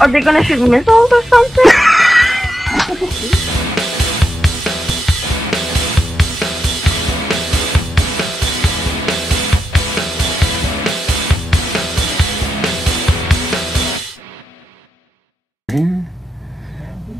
Are they gonna shoot missiles or something?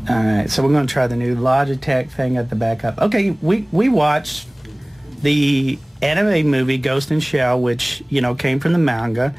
All right, so we're going to try the new Logitech thing at the backup. Okay, we we watched the anime movie Ghost in Shell, which you know came from the manga,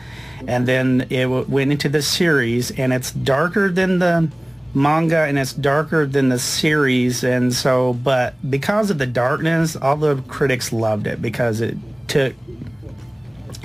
and then it w- went into the series, and it's darker than the manga, and it's darker than the series, and so but because of the darkness, all the critics loved it because it took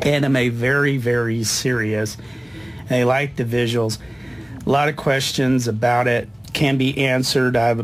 anime very very serious. And they liked the visuals. A lot of questions about it can be answered. I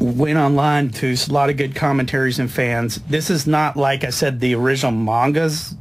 went online to a lot of good commentaries and fans. This is not like I said the original mangas.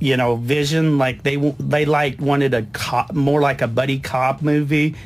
You know, vision like they they like wanted a cop, more like a buddy cop movie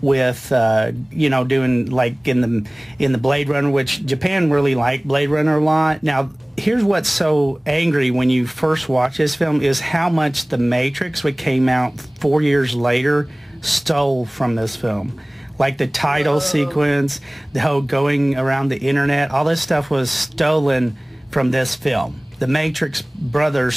with uh, you know doing like in the in the Blade Runner, which Japan really liked Blade Runner a lot. Now, here's what's so angry when you first watch this film is how much The Matrix, which came out four years later, stole from this film. Like the title sequence, the whole going around the internet, all this stuff was stolen from this film. The Matrix brothers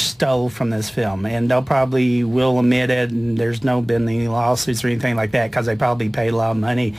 stole from this film, and they'll probably will admit it. And there's no been any lawsuits or anything like that because they probably paid a lot of money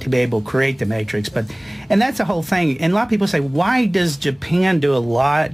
to be able to create the Matrix. But and that's the whole thing. And a lot of people say, why does Japan do a lot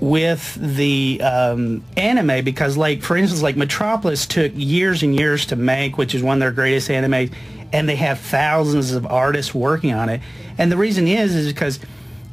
with the um, anime because like for instance like metropolis took years and years to make which is one of their greatest anime and they have thousands of artists working on it and the reason is is because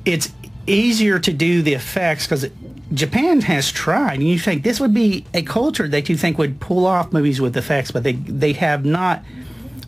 it's easier to do the effects because japan has tried and you think this would be a culture that you think would pull off movies with effects but they they have not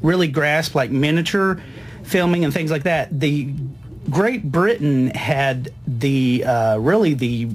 really grasped like miniature filming and things like that the Great Britain had the uh, really the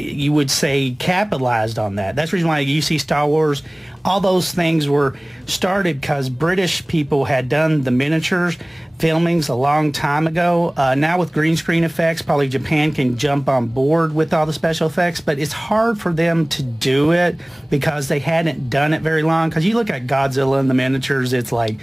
you would say capitalized on that. That's the reason why you see Star Wars. All those things were started because British people had done the miniatures filmings a long time ago. Uh, now with green screen effects, probably Japan can jump on board with all the special effects, but it's hard for them to do it because they hadn't done it very long. Because you look at Godzilla and the miniatures, it's like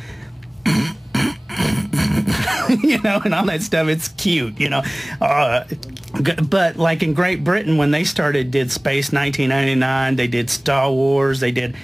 you know, and all that stuff. It's cute, you know. Uh, but like in Great Britain, when they started, did Space 1999, they did Star Wars, they did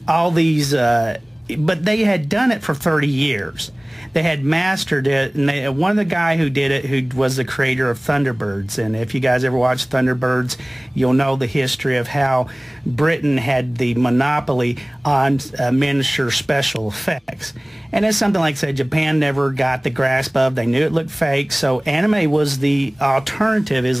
all these, uh, but they had done it for 30 years. They had mastered it, and they, one of the guy who did it, who was the creator of Thunderbirds, and if you guys ever watched Thunderbirds, you'll know the history of how Britain had the monopoly on uh, miniature special effects. And it's something like I said, Japan never got the grasp of. They knew it looked fake, so anime was the alternative. Is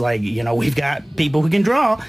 like, you know, we've got people who can draw.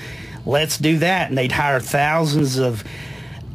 Let's do that, and they'd hire thousands of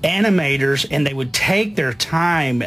animators and they would take their time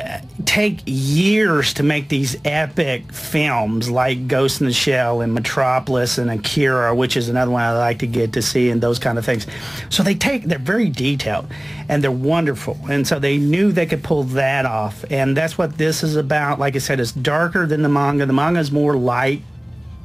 take years to make these epic films like Ghost in the Shell and Metropolis and Akira which is another one I like to get to see and those kind of things. So they take they're very detailed and they're wonderful. And so they knew they could pull that off. And that's what this is about. Like I said it's darker than the manga. The manga is more light.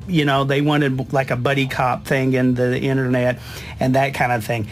You know they wanted like a buddy cop thing in the internet and that kind of thing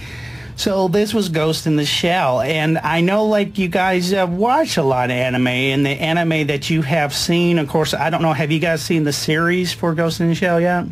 so this was Ghost in the Shell, and I know like you guys uh, watch a lot of anime, and the anime that you have seen, of course, I don't know, have you guys seen the series for Ghost in the Shell yet?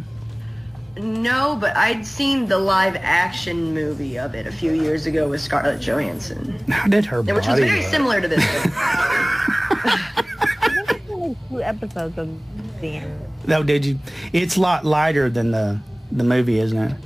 No, but I'd seen the live action movie of it a few years ago with Scarlett Johansson. How did her Which was very look? similar to this one. Two episodes of the end. No, did you? It's a lot lighter than the the movie, isn't it?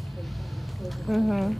Mm-hmm.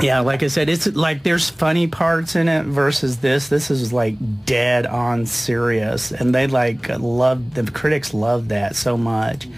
Yeah, like I said, it's like there's funny parts in it versus this. This is like dead on serious, and they like love the critics love that so much.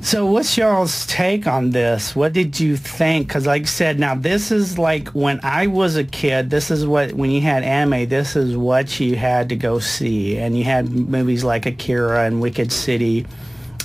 So what's y'all's take on this? What did you think? Because like I said, now this is like when I was a kid, this is what, when you had anime, this is what you had to go see. And you had movies like Akira and Wicked City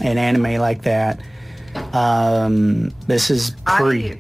and anime like that. Um, this is pre, I-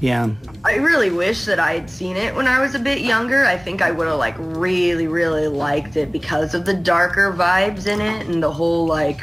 yeah. I really wish that I had seen it when I was a bit younger. I think I would have like really, really liked it because of the darker vibes in it and the whole like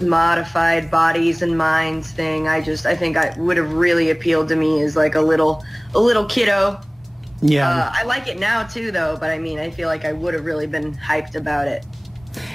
modified bodies and minds thing. I just I think I would have really appealed to me as like a little a little kiddo Yeah. Uh, I like it now too, though. But I mean, I feel like I would have really been hyped about it.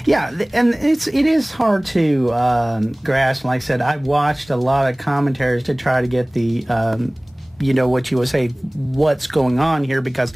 Yeah, and it's it is hard to um, grasp. Like I said, I've watched a lot of commentaries to try to get the, um, you know, what you would say, what's going on here because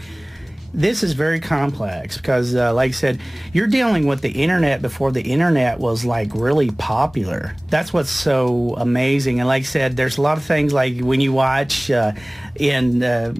this is very complex. Because, uh, like I said, you're dealing with the internet before the internet was like really popular. That's what's so amazing. And like I said, there's a lot of things like when you watch uh, in. Uh,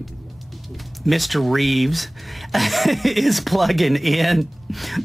Mr. Reeves is plugging in.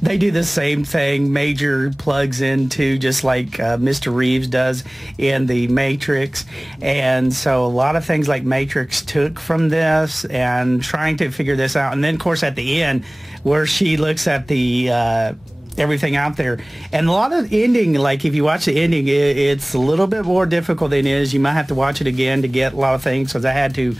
They do the same thing. Major plugs into just like uh, Mr. Reeves does in the Matrix. And so a lot of things like Matrix took from this and trying to figure this out. And then, of course, at the end, where she looks at the uh, everything out there. And a lot of ending, like if you watch the ending, it, it's a little bit more difficult than it is. You might have to watch it again to get a lot of things because I had to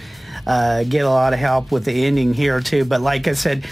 uh, get a lot of help with the ending here too. But like I said,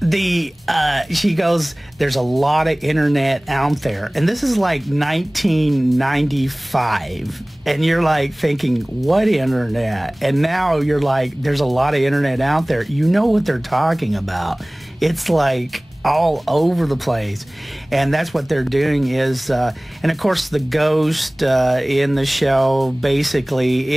the uh, she goes, there's a lot of internet out there, and this is like 1995, and you're like thinking, what internet? And now you're like, there's a lot of internet out there. You know what they're talking about? It's like all over the place. And that's what they're doing is uh, and of course the ghost uh, in the show basically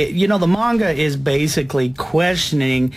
it, you know the manga is basically questioning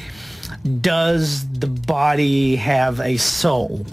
does the body have a soul?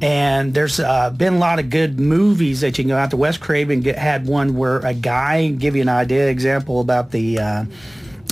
And there's uh, been a lot of good movies that you can go out to. Wes Craven get, had one where a guy give you an idea example about the uh,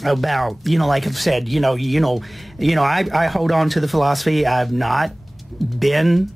about you know like I've said you know you know you know I, I hold on to the philosophy. I've not been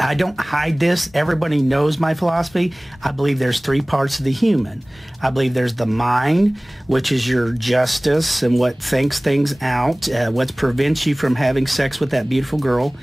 I don't hide this. Everybody knows my philosophy. I believe there's three parts of the human. I believe there's the mind, which is your justice and what thinks things out, uh, what prevents you from having sex with that beautiful girl.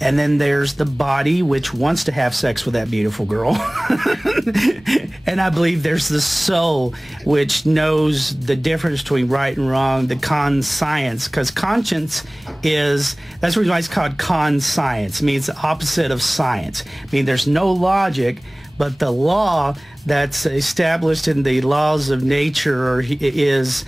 And then there's the body, which wants to have sex with that beautiful girl. and I believe there's the soul, which knows the difference between right and wrong, the conscience, because conscience is, that's the reason why it's called conscience. It means the opposite of science. I mean, there's no logic, but the law that's established in the laws of nature is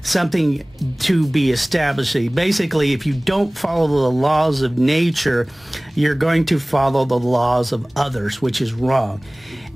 something to be established. Basically, if you don't follow the laws of nature, you're going to follow the laws of others, which is wrong.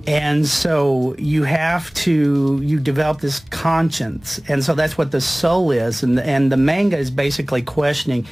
And so you have to, you develop this conscience. And so that's what the soul is. And, and the manga is basically questioning,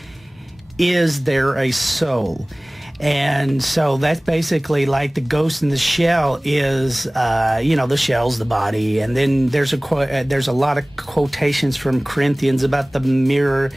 is there a soul? And so that's basically like the ghost in the shell is, uh, you know, the shell's the body. And then there's a uh, there's a lot of quotations from Corinthians about the mirror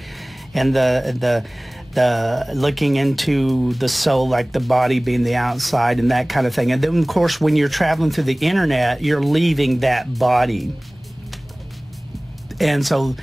and the the the looking into the soul, like the body being the outside and that kind of thing. And then, of course, when you're traveling through the internet, you're leaving that body. And so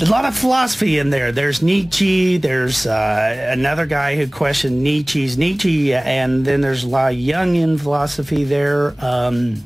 a lot of philosophy in there. There's Nietzsche. There's uh, another guy who questioned Nietzsche's Nietzsche, and then there's a lot of Jungian philosophy there. Um,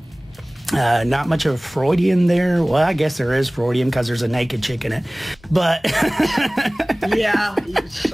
uh, not much of a Freudian there. Well, I guess there is Freudian because there's a naked chick in it. But yeah,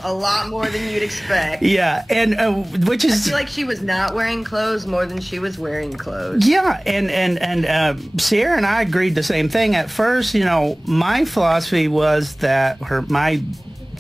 a lot more than you'd expect. Yeah, and uh, which is I feel like she was not wearing clothes more than she was wearing clothes. Yeah, and and and uh, Sierra and I agreed the same thing at first. You know, my philosophy was that her my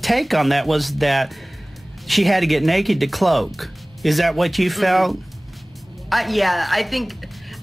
take on that was that she had to get naked to cloak. Is that what you felt? Mm-hmm. Uh, yeah, I think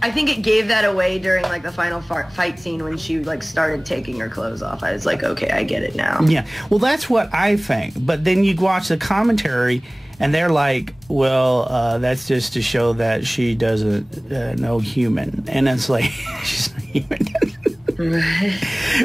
I think it gave that away during like the final fight scene when she like started taking her clothes off. I was like, okay, I get it now. Yeah. Well, that's what I think. But then you watch the commentary and they're like, well, uh, that's just to show that she doesn't uh, know human. And it's like, she's not human.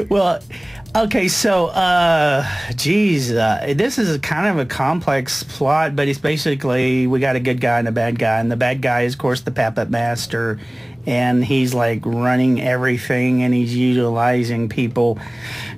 well, Okay, so, uh, geez, uh, this is kind of a complex plot, but it's basically we got a good guy and a bad guy, and the bad guy is, of course, the puppet master, and he's like running everything, and he's utilizing people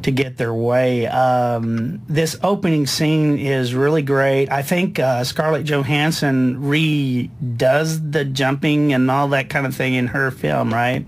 to get their way. Um, this opening scene is really great. I think uh, Scarlett Johansson redoes the jumping and all that kind of thing in her film, right?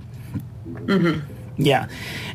Mm-hmm. Yeah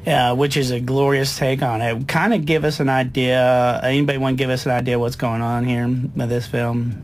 uh, which is a glorious take on it. Kind of give us an idea. Anybody want to give us an idea what's going on here with this film?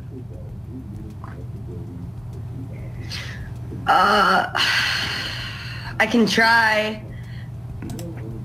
Uh, I can try.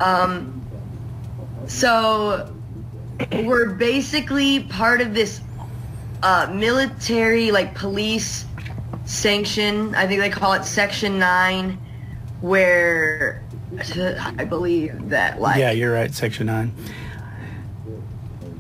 Um, so we're basically part of this uh, military, like police sanction. I think they call it Section Nine, where I believe that like Yeah, you're right. Section nine.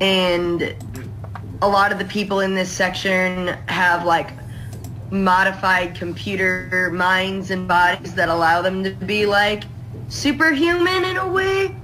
and a lot of the people in this section have like modified computer minds and bodies that allow them to be like superhuman in a way.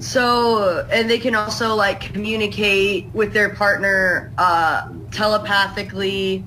So, and they can also like communicate with their partner uh, telepathically,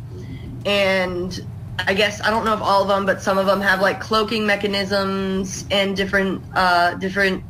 and I guess I don't know if all of them, but some of them have like cloaking mechanisms and different uh, different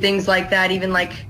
things like that. Even like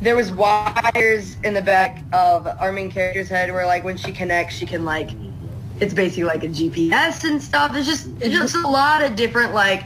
there was wires in the back of our main character's head where like when she connects, she can like it's basically like a GPS and stuff. There's just it's just a lot of different like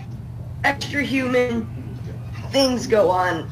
extra human things go on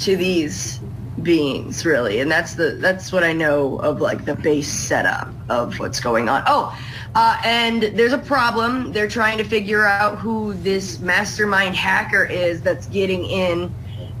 to these beings really and that's the that's what i know of like the base setup of what's going on oh uh, and there's a problem they're trying to figure out who this mastermind hacker is that's getting in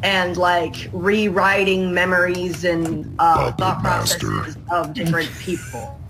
and like rewriting memories and uh, Puppet thought master. processes of different people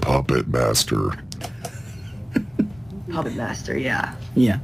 Puppet Master. puppet master yeah Yeah,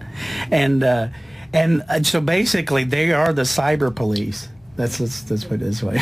and uh, and uh, so basically they are the cyber police. That's that's, that's what it is. Way.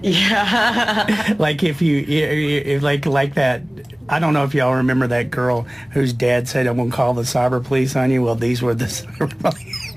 yeah like if you if like like that. I don't know if y'all remember that girl whose dad said, "I'm gonna call the cyber police on you." Well, these were the cyber police.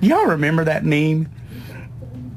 y'all remember that meme?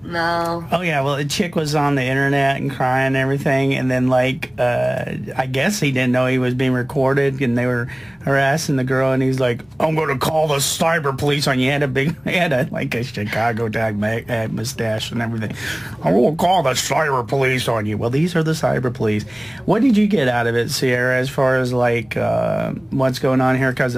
No Oh yeah, well the chick was on the internet and crying and everything, and then like uh, I guess he didn't know he was being recorded, and they were harassing the girl, and he's like, "I'm going to call the cyber police on you." He had a big, he had a like a Chicago tag uh, mustache and everything. I will call the cyber police on you. Well, these are the cyber police. What did you get out of it, Sierra, as far as like uh, what's going on here? Because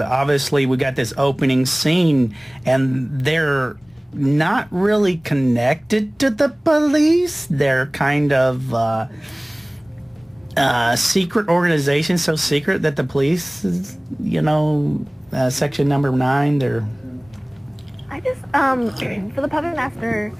obviously we got this opening scene, and they're not really connected to the police. They're kind of uh, uh, secret organization, so secret that the police, is, you know, uh, section number nine, they're I just um for the puppet master,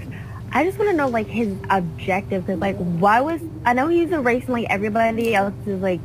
I just want to know like his objective. Cause like, why was I know he's erasing like everybody else's like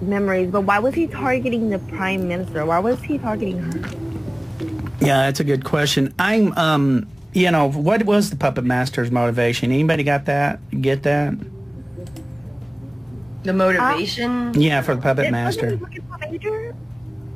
memories, but why was he targeting the prime minister? Why was he targeting her? Yeah, that's a good question. I'm, um, you know, what was the puppet master's motivation? Anybody got that? Get that? the motivation Yeah, for the puppet master. he looking for Major?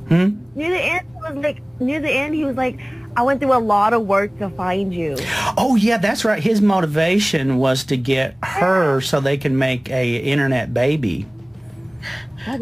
Hmm. Near the end, he was like near the end, he was like, I went through a lot of work to find you. Oh yeah, that's right. His motivation was to get her so they can make a internet baby.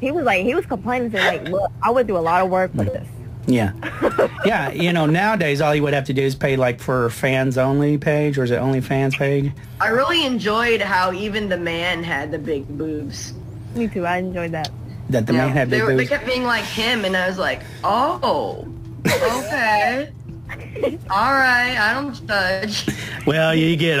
He was like, he was complaining, saying like, look, I went through a lot of work for this. Yeah. Yeah, you know, nowadays all you would have to do is pay like for fans only page or is it only fans page? I really enjoyed how even the man had the big boobs. Me too. I enjoyed that. That the Yeah. man had they, big they boobs. kept being like him, and I was like, oh, okay. All right, I don't judge. Well, you get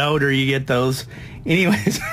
older, you get those. Anyways,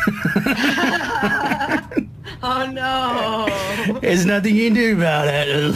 Oh no. there's nothing you can do about it.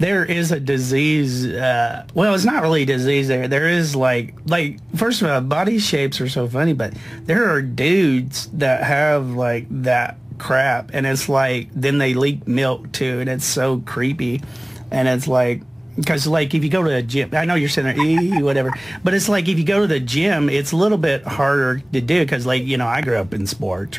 There is a disease. Uh, well, it's not really a disease. There, there is like, like first of all, body shapes are so funny, but there are dudes that have like that crap, and it's like then they leak milk too, and it's so creepy, and it's like. Because like if you go to a gym, I know you're sitting there, whatever, but it's like if you go to the gym, it's a little bit harder to do because like you know I grew up in sports,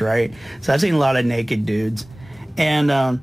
right? So I've seen a lot of naked dudes, and um.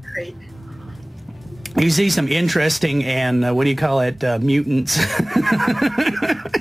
You see some interesting and uh, what do you call it uh, mutants.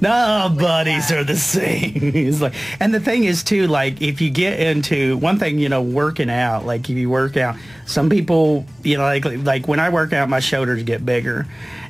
No bodies are the same. Like and the thing is too like if you get into one thing you know working out like if you work out some people you know like like when i work out my shoulders get bigger.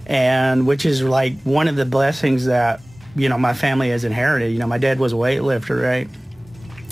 And which is like one of the blessings that you know my family has inherited. You know my dad was a weightlifter right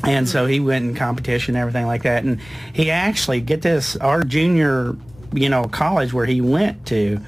and so he went in competition and everything like that. And he actually, get this, our junior, you know, college where he went to,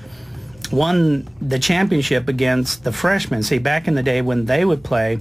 won the championship against the freshmen. See, back in the day when they would play,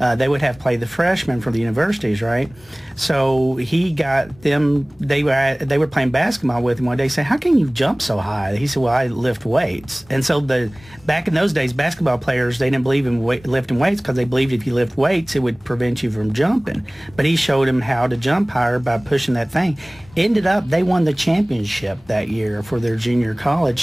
uh, they would have played the freshmen for the universities, right? So he got them. They were they were playing basketball with him one day. Say, "How can you jump so high?" He said, "Well, I lift weights." And so the back in those days, basketball players they didn't believe in weight, lifting weights because they believed if you lift weights, it would prevent you from jumping. But he showed him how to jump higher by pushing that thing. Ended up they won the championship that year for their junior college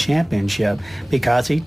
championship because he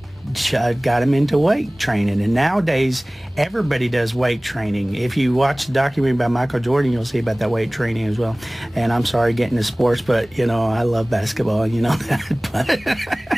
got him into weight training. And nowadays, everybody does weight training. If you watch the documentary by Michael Jordan, you'll see about that weight training as well. And I'm sorry getting to sports, but you know I love basketball. and You know that.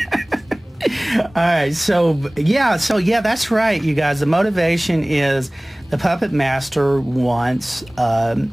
All right, so yeah, so yeah, that's right, you guys. The motivation is the puppet master wants um,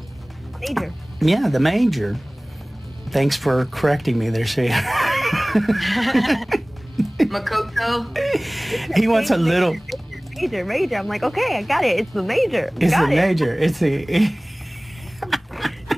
major. Yeah, the major. Thanks for correcting me there, Shea. Makoto. he wants a little major, major. I'm like, okay, I got it. It's the major. It's got the it. major. It's the.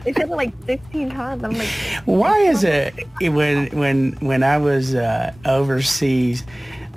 They said it like 16 times. I'm like, why is it when when when I was uh, overseas,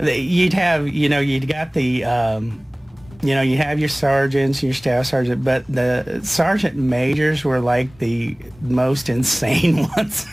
you'd have you know you'd got the. Um, you know, you have your sergeants, your staff sergeant, but the sergeant majors were like the most insane ones.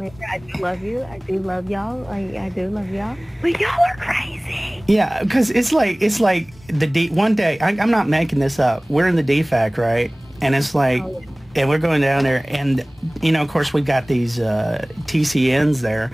I do love you. I do love y'all. Like I do love y'all. But y'all are crazy. Yeah, because it's like it's like the D. One day, I, am not making this up. We're in the DFAC, right? And it's like, oh, yeah. and we're going down there, and you know, of course, we've got these uh, TCNs there,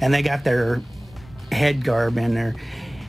and they got their head garb in there.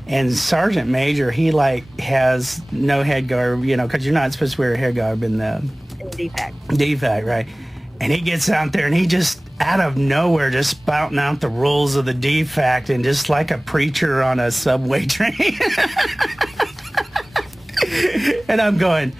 And Sergeant Major, he like has no head garb, you know, because you're not supposed to wear a head garb in the in DFAC. DFAC, right? And he gets out there and he just out of nowhere just spouting out the rules of the DFAC and just like a preacher on a subway train. and I'm going,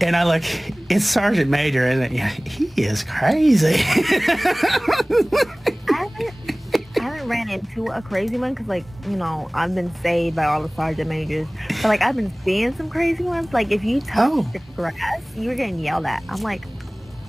and I look, it's Sergeant Major, and yeah, he is crazy. I, haven't, I haven't ran into a crazy one because, like, you know, I've been saved by all the Sergeant Majors. But, like, I've been seeing some crazy ones. Like, if you touch oh. the grass, you're getting yelled at. I'm like,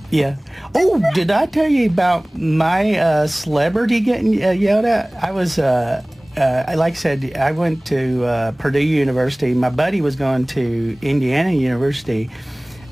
yeah. Oh, did I tell you about my uh, celebrity getting uh, yelled at? I was, uh, uh like I said, I went to uh, Purdue University. My buddy was going to Indiana University.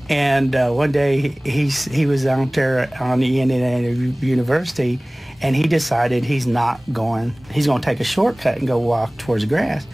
And uh, one day he, he was out there on the Indiana University and he decided he's not going, he's going to take a shortcut and go walk towards the grass.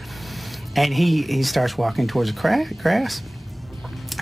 And he, he starts walking towards the grass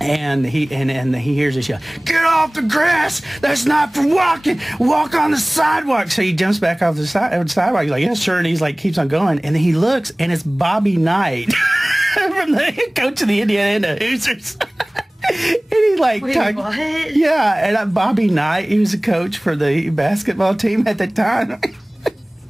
and he and, and he hears this yell, "Get off the grass! That's not for walking. Walk on the sidewalk." So he jumps back off the side, sidewalk. He's like, "Yes, sir." And he's like, keeps on going, and then he looks, and it's Bobby Knight from the coach of the Indiana Hoosiers. and he like, Wait, what? yeah, and uh, Bobby Knight, he was a coach for the basketball team at the time.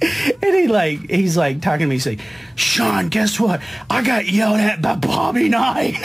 and he like he's like talking to me. He's like, Sean, guess what? I got yelled at by Bobby Knight.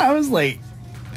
I was like,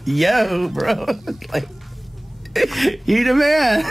Yo, bro, like. You the man.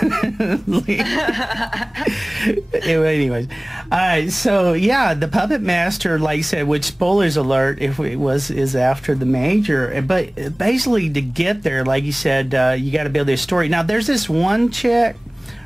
anyways, all right. So yeah, the puppet master, like I said, which spoilers alert, if it was is after the major, but basically to get there, like you said, uh, you got to build this story. Now there's this one chick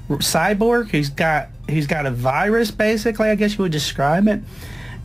cyborg. Who's got who's got a virus basically i guess you would describe it.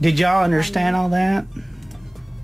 Did y'all understand all that?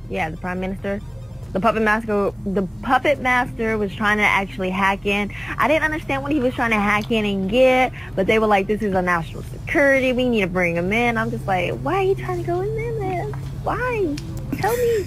Yeah the prime minister. The puppet master the puppet master was trying to actually hack in. I didn't understand what he was trying to hack in and get but they were like this is a national security. We need to bring him in. I'm just like why are you trying to go in there man? Why? Tell me.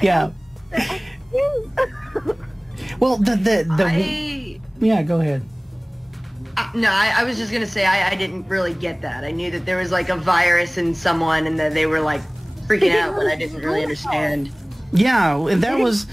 Yeah well the the the I yeah, go ahead. Uh, no, I, I, was just gonna say I, I didn't really get that. I knew that there was like a virus in someone and that they were like freaking out, but I didn't really understand. Yeah, and that was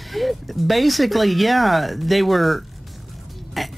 basically yeah they were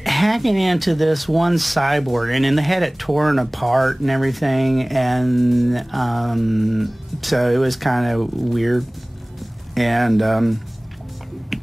hacking into this one cyborg and then they had it torn apart and everything and um, so it was kind of weird and um,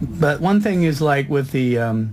but one thing is like with the um,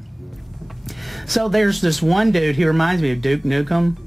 so there's this one dude. He reminds me of Duke Nukem.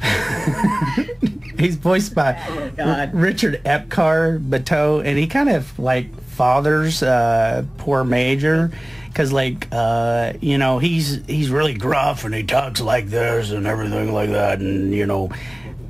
He's voiced by oh, Richard Epcar Batou, and he kind of like fathers uh, poor Major because like uh, you know he's he's really gruff and he talks like this and everything like that, and you know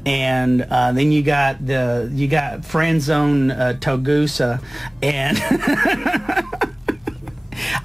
and uh, then you got the you got friend zone uh, Togusa, and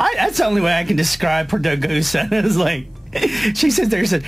I, that's the only way I can describe her Togusa. It's like she sits there and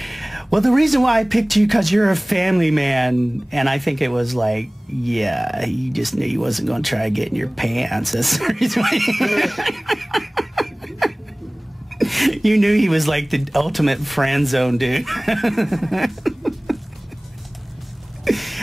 "Well, the reason why I picked you because you're a family man," and I think it was like, "Yeah, you just knew you wasn't going to try getting your pants." That's the reason why. you knew he was like the ultimate friend zone dude.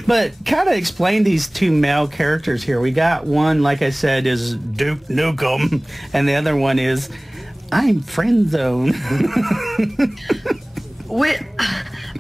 But kind of explain these two male characters here. We got one, like I said, is Duke Nukem, and the other one is I'm friend zone.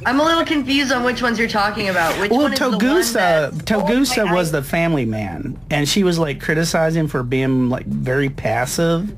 I'm a little confused on which ones you're talking about. Which well, one is the one Togusa. Oh, Togusa Oh, was the family man, and she was like criticizing for being like very passive,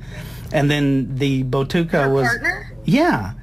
and then the Botuka Her was partner? yeah,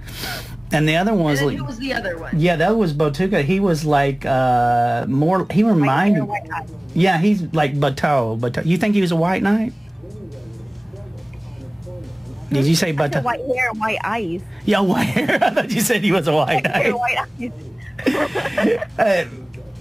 and the other one was like who was the other one? Yeah, that was Botuka. He was like uh more. He reminded. White eye. Yeah, he's like Batou. Batou. You think he was a white knight? Did you say Batou? white hair and white eyes. Yeah, white hair. I thought you said he was a white Hair, knight. white eyes. Uh,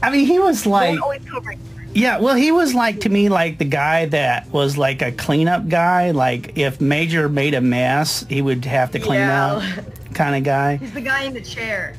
I mean, he was like. Don't always cover. Yeah, well, he was like to me like the guy that was like a cleanup guy. Like if Major made a mess, he would have to clean Yeah. up, kind of guy. He's the guy in the chair.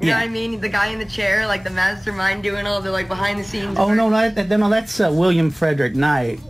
You Yeah. know what I mean? The guy in the chair, like the mastermind doing all the like behind the scenes. Oh work. no, no, that, no, that's uh, William Frederick Knight,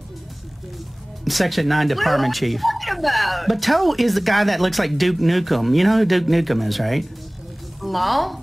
Section Nine What Department are you Chief. talking about? But Toe is the guy that looks like Duke Nukem. You know who Duke Nukem is, right? no?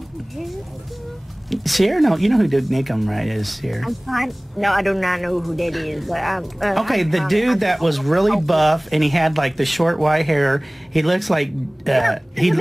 Sierra, no, you know who Duke Nukem, right? Is Sierra? I'm. No, I do not know who that is, but I'm. Uh, Okay, the fine. dude that was really buff and he had like the short white hair. He looks like uh, he.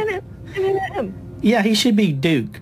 Yeah, he should be Duke.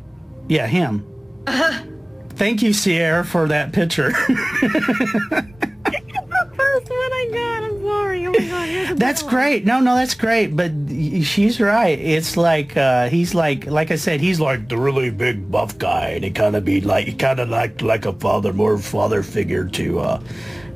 Yeah, him. Thank you, Sierra, for that picture. first one I got. I'm sorry. Oh my god. here's That's great. No, no, that's great. But she's right. It's like uh, he's like, like I said, he's like the really big buff guy, and he kind of be like, he kind of like like a father, more father figure to uh,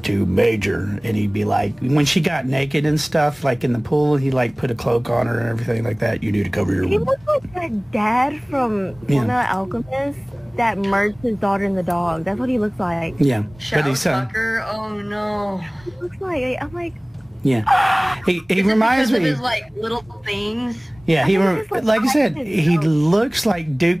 to Major, and he'd be like, when she got naked and stuff, like in the pool, he like put a cloak on her and everything like that. You need to cover your. He looks like that dad from Yeah. Alchemist that merged his daughter and the dog. That's what he looks like. Yeah, but Shout he's uh, sucker. Oh no. He looks like I'm like yeah. He he Is it reminds because me. of his like little things. Yeah, he I think re- it's like like I said, he though. looks like Duke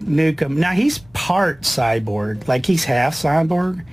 Nukem. Now he's part cyborg, like he's half cyborg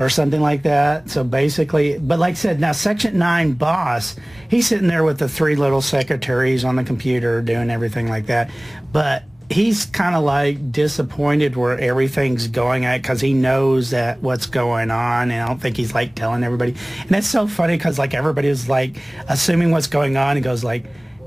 or something like that. So basically, but like I said, now Section 9 boss, he's sitting there with the three little secretaries on the computer doing everything like that. But he's kind of like disappointed where everything's going at because he knows that what's going on and I don't think he's like telling everybody. And that's so funny because like everybody is like assuming what's going on and goes like,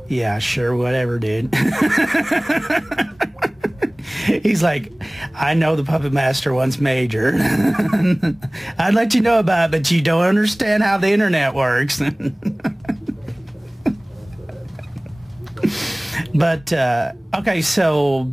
yeah, sure, whatever, dude. He's like, I know the puppet master wants Major. I'd let you know about it, but you don't understand how the internet works. but uh, okay, so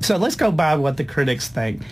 so let's go by what the critics think.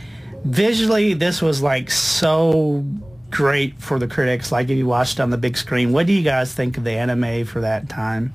Visually, this was like so great for the critics. Like if you watched on the big screen, what do you guys think of the anime for that time?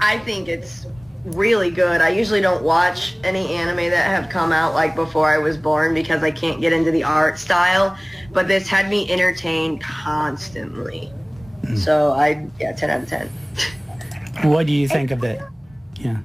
I think it's really good. I usually don't watch any anime that have come out like before I was born because I can't get into the art style. But this had me entertained constantly. Hmm. So I yeah, ten out of ten. What do you think of it? Yeah.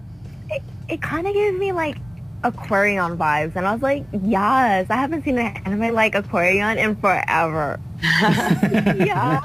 it, it kind of gives me like Aquarion vibes, and I was like, yes, I haven't seen an anime like Aquarion in forever. yeah.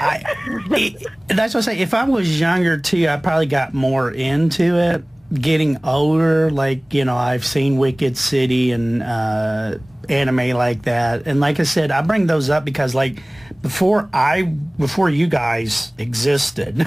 I, it, that's what I say. If I was younger too, I probably got more into it. Getting older, like you know, I've seen Wicked City and uh, anime like that, and like I said, I bring those up because like before I, before you guys existed,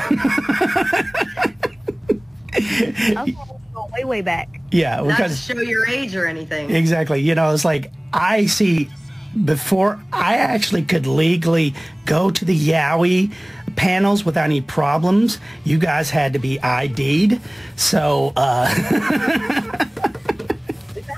going way, way back. yeah, Not to because show your age or anything. Exactly. You know, it's like I see before I actually could legally go to the Yaoi panels without any problems. You guys had to be ID'd. So, uh,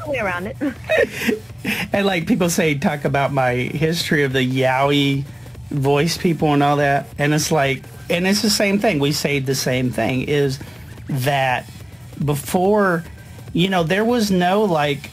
way around it. and like people say, talk about my history of the Yaoi voice people and all that. And it's like, and it's the same thing. We say the same thing is that before you know, there was no like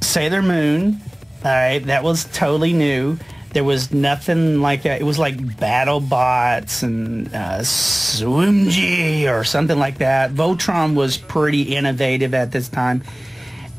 Sailor Moon. All right, that was totally new. There was nothing like that. It was like Battle Bots and uh, or something like that. Voltron was pretty innovative at this time,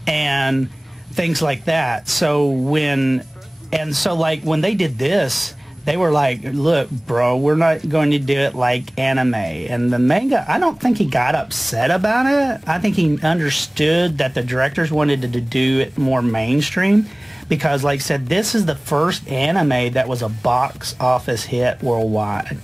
and things like that. So when, and so like when they did this, they were like, look, bro, we're not going to do it like anime. And the manga, I don't think he got upset about it. I think he understood that the directors wanted to do it more mainstream because, like I said, this is the first anime that was a box office hit worldwide.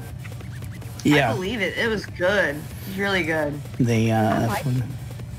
Yeah. I believe it. It was good. It was really good. The, uh, like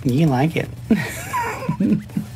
you like it.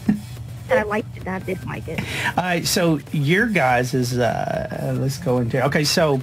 I liked it, not dislike it. All right, so your guys is uh, let's go into okay. So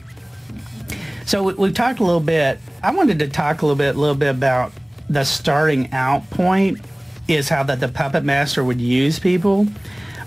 so we, we've talked a little bit. I wanted to talk a little bit, a little bit about the starting out point is how that the puppet master would use people.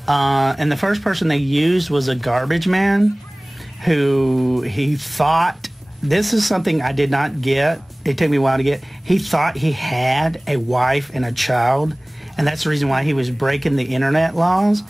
Uh, and the first person they used was a garbage man who he thought this is something I did not get. It took me a while to get. He thought he had a wife and a child, and that's the reason why he was breaking the internet laws.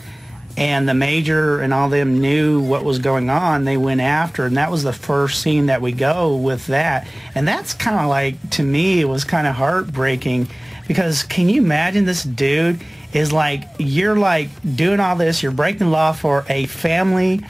And the major and all them knew what was going on. They went after, and that was the first scene that we go with that. And that's kind of like to me, it was kind of heartbreaking because can you imagine this dude is like you're like doing all this, you're breaking law for a family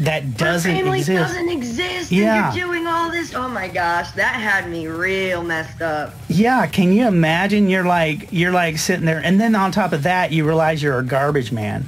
that doesn't Our family exist. doesn't exist. Yeah. And you're doing all this. Oh my gosh, that had me real messed up. Yeah, can you imagine? You're like you're like sitting there, and then on top of that, you realize you're a garbage man.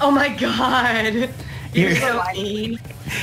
Oh my god. You're You're- so mean.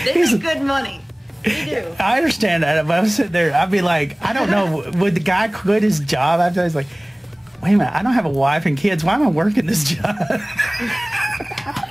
They make good money. They do. I understand that. If I was sitting there, I'd be like, I don't know, would the guy quit his job after he's like, wait a minute, I don't have a wife and kids. Why am I working this job?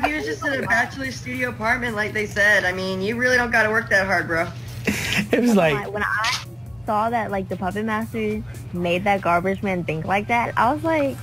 Yeah, if you was just in a bachelor studio apartment, like they said, I mean, you really don't got to work that hard, bro. it was Like, like, when I saw that like the puppet master made that garbage man think like that, I was like,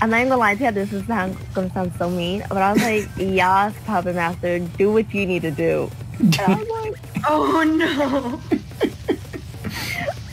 I'm not even gonna lie to you, this is sound, gonna sound so mean, but I was like, yes, puppet master, do what you need to do. And I was like, Oh no.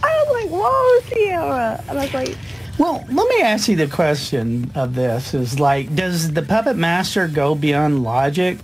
I was like, whoa, Sierra. And I was like, well, let me ask you the question of this: is like, does the puppet master go beyond logic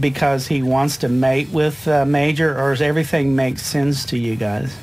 because he wants to mate with uh, Major, or does everything make sense to you guys?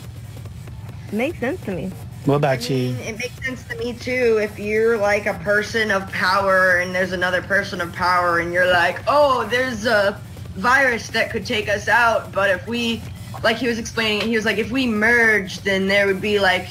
makes sense to me. What I about you? it makes sense to me too. If you're like a person of power and there's another person of power and you're like, oh, there's a virus that could take us out, but if we, like he was explaining, it, he was like, if we merge, then there would be like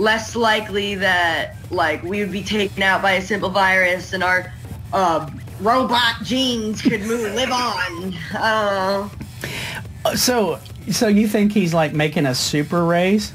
less likely that like we would be taken out by a simple virus and our uh, robot genes could move, live on. I. So, so you think he's like making a super race?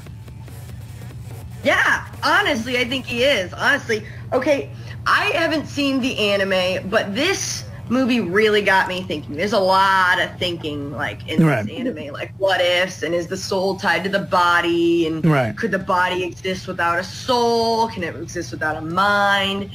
Yeah, honestly, I think he is. Honestly, okay, I haven't seen the anime, but this movie really got me thinking. There's a lot of thinking, like in Right. this anime, like what ifs, and is the soul tied to the body, and Right. could the body exist without a soul? Can it exist without a mind?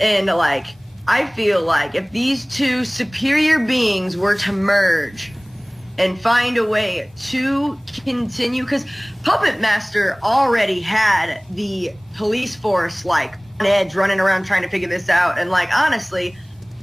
And like, I feel like if these two superior beings were to merge, and find a way to continue because puppet master already had the police force like on edge running around trying to figure this out and like honestly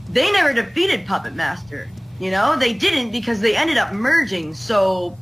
they never defeated puppet master you know they didn't because they ended up merging so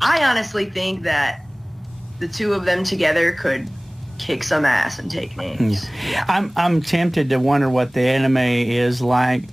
i honestly think that the two of them together could kick some ass and take names yeah I'm I'm tempted to wonder what the anime is like.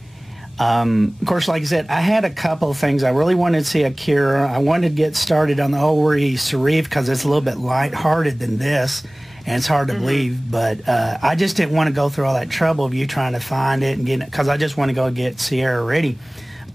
Um, of course, like I said, I had a couple of things. I really wanted to see Akira. I wanted to get started on the whole Ori Sarif because it's a little bit lighthearted than this, and it's hard to believe. But uh, I just didn't want to go through all that trouble of you trying to find it and get it because I just want to go get Sierra ready.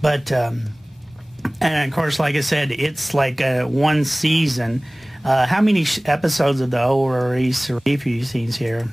But um, and of course, like I said, it's like uh, one season. Uh, how many sh- episodes of the Ori Sarif have you seen, Sierra?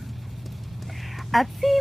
I've seen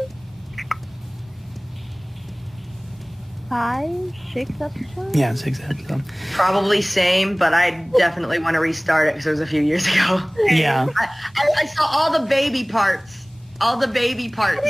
five, six episodes. Yeah, six episodes. probably same but i definitely want to restart it because it was a few years ago Yeah. I, I, I saw all the baby parts. All the baby parts.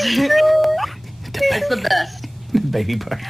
It's the best. Baby part.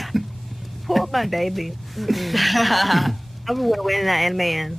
Poor my baby. I would win that anime. in.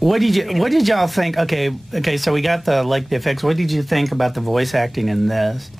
What did you What did y'all think? Okay, okay. So we got the like the effects. What did you think about the voice acting in this?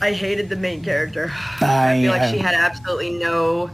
I hated the main character. I, I feel like she uh, had absolutely no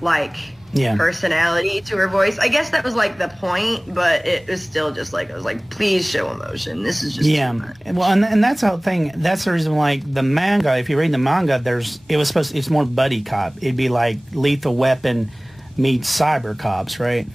like Yeah. personality to her voice. I guess that was like the point, but it was still just like I was like, please show emotion. This is just too Yeah, well, and, and that's the thing. That's the reason, like the manga. If you read the manga, there's it was supposed. To, It's more buddy cop. It'd be like Lethal Weapon meets Cyber Cops, right?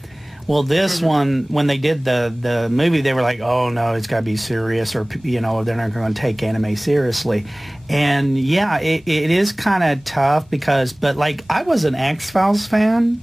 Well, this one, when they did the the movie, they were like, "Oh no, it's got to be serious," or you know, they're not going to take anime seriously. And yeah, it, it is kind of tough because, but like, I was an X Files fan,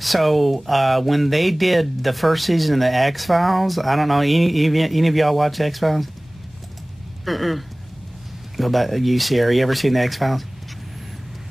so uh, when they did the first season of the X Files, I don't know any, any, any of y'all watch X Files? Mm-mm. What about you, Sierra? You ever seen the X Files?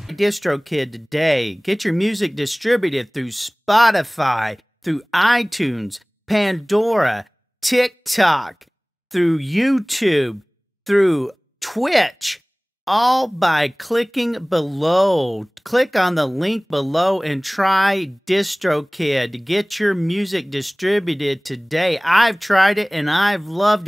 DistroKid today. Get your music distributed through Spotify, through iTunes, Pandora, TikTok, through YouTube, through Twitch, all by clicking below. Click on the link below and try DistroKid to get your music distributed today. I've tried it and I've loved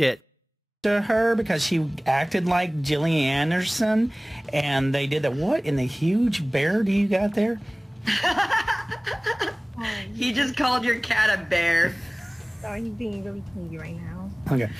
it to her because she acted like Gillian Anderson and they did that. What in the huge bear do you got there? Oh, he just called your cat a bear. Sorry, he's being really clingy right now. Okay.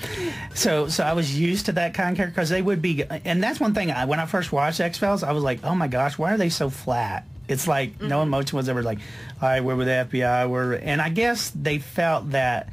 So so I was used to that kind of character because they would be, and that's one thing. I, when I first watched X Files, I was like, oh my gosh, why are they so flat? It's like no mm-hmm. emotion was ever like, all right, we're with the FBI, we're, and I guess they felt that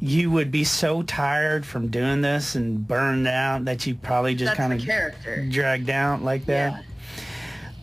you would be so tired from doing this and burned out that you probably just kind of character. dragged out like that.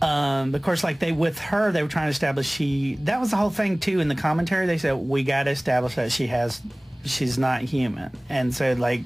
Um, of course, like they with her, they were trying to establish she. That was the whole thing too. In the commentary, they said we got to establish that she has, she's not human, and so like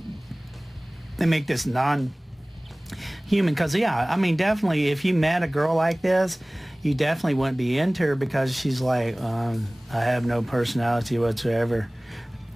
they make this non-human because yeah, I mean definitely if you met a girl like this, you definitely wouldn't be into her because she's like um, I have no personality whatsoever,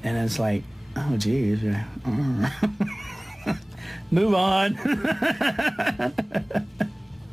and it's like oh geez, move on.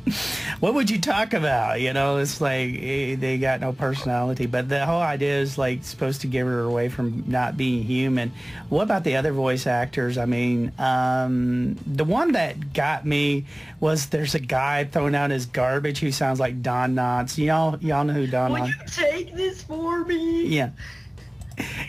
what would you talk about? You know, it's like eh, they got no personality, but the whole idea is like supposed to give her away from not being human. What about the other voice actors? I mean, um, the one that got me was there's a guy throwing out his garbage who sounds like Don Knotts. Y'all, y'all know who Don Will you Knotts? take this for me? Yeah.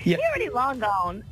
He's already long gone.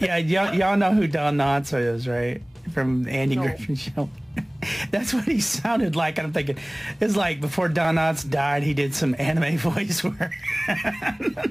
yeah, y'all, y'all know who Don Knotts is, right? From Andy No. Griffin Show. That's what he sounded like. And I'm thinking, it's like before Don Knotts died, he did some anime voice work.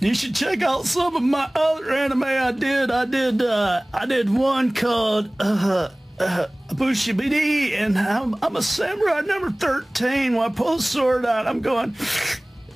you should check out some of my other anime I did. I did, uh, I did one called, uh, uh, and I'm, I'm a samurai number 13. When I pull the sword out, I'm going,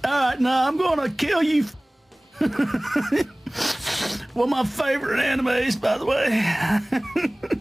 all right, now I'm going to kill you one of my favorite animes, by the way.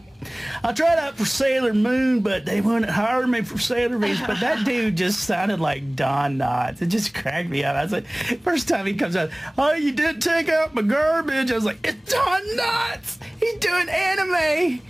I tried out for Sailor Moon, but they wouldn't hire me for Sailor Moon. But that dude just sounded like Don Knotts. It just cracked me up. I was like, first time he comes out, oh, you did take out my garbage. I was like, it's Don Knotts. He's doing anime.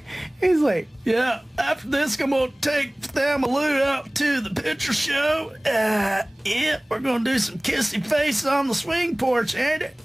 He's like, yeah, after this, I'm going to take Thelma Lou out to the picture show. Uh, yeah, we're going to do some kissy face on the swing porch, ain't it?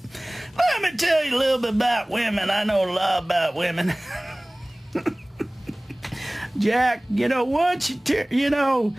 Let me tell you a little bit about women. I know a lot about women. Jack, you know, once you, you know.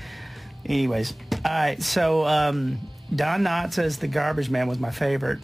Anyways, all right. So um, Don Knotts as the garbage man was my favorite.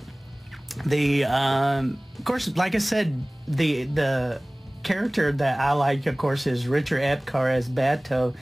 The um, of course, like I said, the the character that I like, of course, is Richard Epcar as Batou,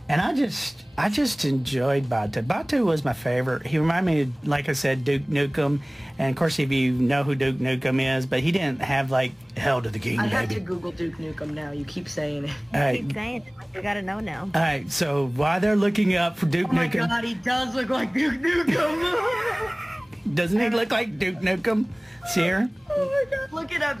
and I just I just enjoyed Batou. Batou was my favorite. He reminded me, of, like I said, Duke Nukem, and of course, if you know who Duke Nukem is, but he didn't have like hell to the king, I had baby. to Google Duke Nukem now. You keep saying it. All right, Keep saying it. Like, you gotta know now. all right. So while they're looking up for Duke Oh my Nukem, god, he does look like Duke Nukem. doesn't he look like Duke Nukem? Sierra? oh my god. Look it up,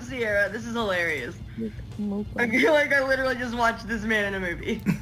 Sierra. This is hilarious. I feel like I literally just watched this man in a movie.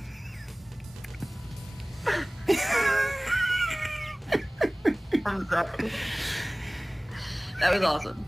I'm sorry. That was awesome.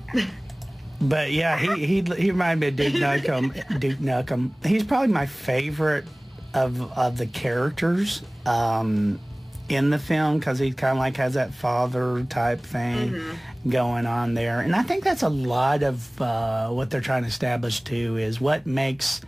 But yeah, he he he reminded me of Duke Nukem. Duke Nukem. He's probably my favorite of of the characters um, in the film because he kind of like has that father type thing going on there. And I think that's a lot of uh, what they're trying to establish too is what makes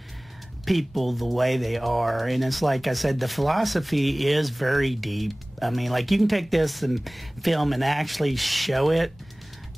people the way they are. And it's like I said, the philosophy is very deep. I mean, like you can take this and film and actually show it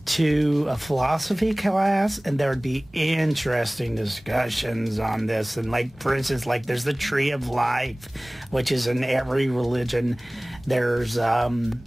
to a philosophy class and there would be interesting discussions on this and like for instance like there's the tree of life which is in every religion there's um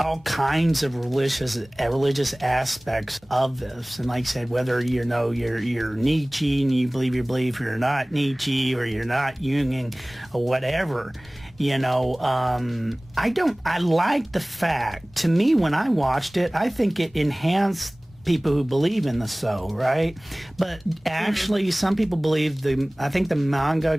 all kinds of religious religious aspects of this. And like I said, whether you know you're you're Nietzsche and you believe you believe you're not Nietzsche or you're not Jungian or whatever, you know, um, I don't. I like the fact. To me, when I watched it, I think it enhanced people who believe in the soul, right? But actually, some people believe the. I think the manga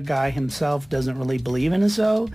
guy himself doesn't really believe in the soul.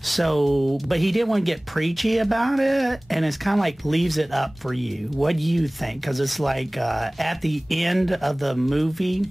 So, but he didn't want to get preachy about it, and it's kind of like leaves it up for you. What do you think? Because it's like uh, at the end of the movie,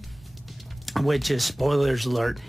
which is spoilers alert,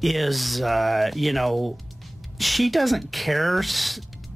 is uh, you know she doesn't care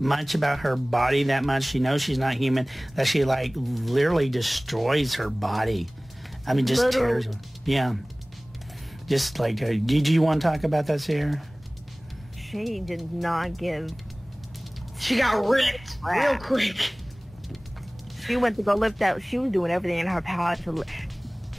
much about her body that much. She knows she's not human. That she like literally destroys her body. I mean, just Literally. tears. Yeah. Just like, uh, did you want to talk about that, Sierra? She did not give. She got ripped real quick. She went to go lift out. She was doing everything in her power to.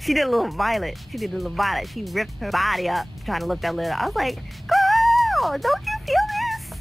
She did a little violet. She did a little violet. She ripped her body up trying to lift that little. I was like, girl, don't you feel this?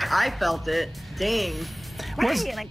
I felt it. Dang. Right. Was... Like,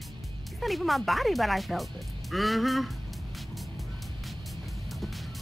it's not even my body, but I felt it. Mm-hmm.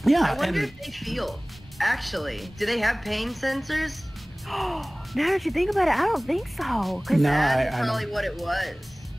Yeah. I wonder and... if they feel. Actually, do they have pain sensors? now that you think about it, I don't think so. No, that's I, probably I what it was.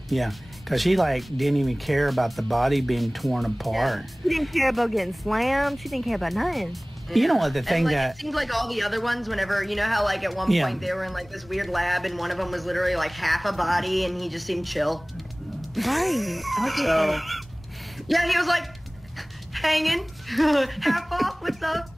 Yeah, because she like didn't even care about the body being torn apart. Yeah. She didn't care about getting slammed. She didn't care about nothing. Yeah. You know what the thing like, that it seemed like all the other ones. Whenever you know how like at one yeah. point they were in like this weird lab and one of them was literally like half a body and he just seemed chill. Right. Okay. So, yeah, he was like hanging, half off. What's up?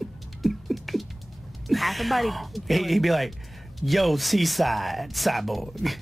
Half a body. He'd be like, "Yo, Seaside Cyborg."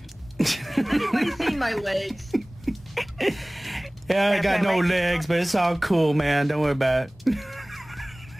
Anybody seen my legs? Yeah, I got no legs, but it's all cool, man. Don't worry about it.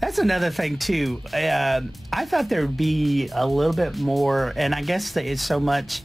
That's another thing too. Uh, I thought there would be a little bit more, and I guess that it's so much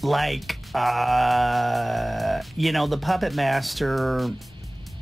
like, uh, you know, the puppet master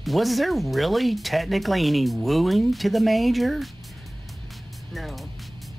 was there really technically any wooing to the major? No.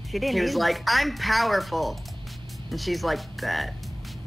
She didn't. He was like, I'm powerful. And she's like, that.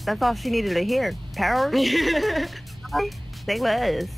That's all she needed to hear. Power? Say less.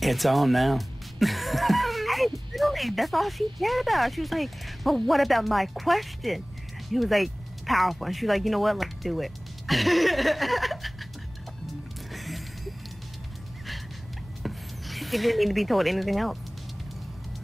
it's on now. hey, really, that's all she cared about. She was like, but what about my question? He was like, powerful. And she was like, you know what? Let's do it. She didn't need to be told anything else.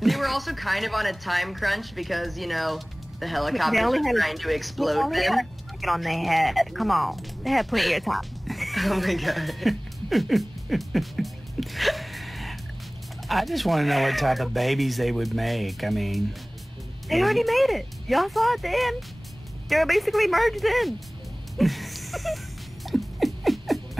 They were also kind of on a time crunch because, you know, the helicopter was trying to explode them. Get on their head. Come on. They had plenty of time. oh my god. I just want to know what type of babies they would make. I mean... They already made it. Y'all saw it then. They're basically merged in.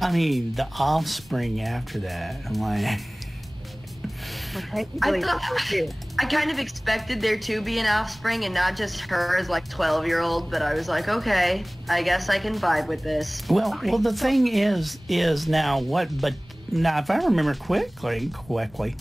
I mean, the offspring after that. I'm like. I, thought, I kind of expected there to be an offspring and not just her as like 12 year old, but I was like, okay, I guess I can vibe with this. Well, okay. well, the thing is, is now what? But now, if I remember quickly, quickly.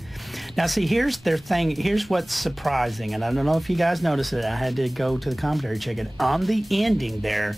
Now, see, here's their thing. Here's what's surprising, and I don't know if you guys noticed it. I had to go to the commentary check it. On the ending there,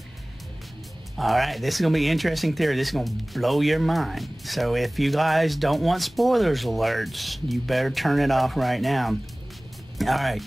all right, this is going to be interesting theory. This is going to blow your mind. So if you guys don't want spoilers alerts, you better turn it off right now. All right,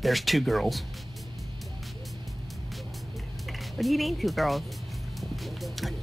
there's two girls. What do you mean two girls?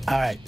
All right.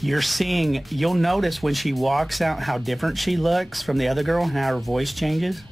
You're seeing, you'll notice when she walks out how different she looks from the other girl and how her voice changes.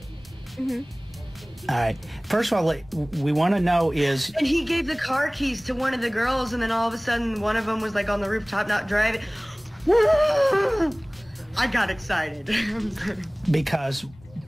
Mm-hmm. All right. First of all, we want to know is... And he gave the car keys to one of the girls, and then all of a sudden, one of them was like on the rooftop, not driving. I got excited. because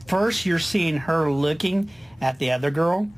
first you're seeing her looking at the other girl.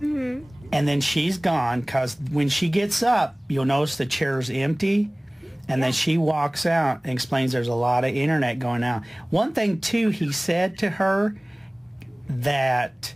Mm-hmm. and then she's gone because when she gets up, you'll notice the chair's empty. And then she walks out and explains there's a lot of internet going out. One thing too, he said to her that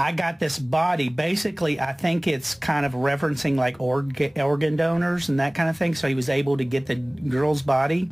I got this body. Basically, I think it's kind of referencing like org- organ donors and that kind of thing. So he was able to get the girl's body.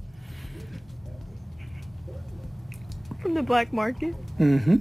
From the black market. Mm-hmm.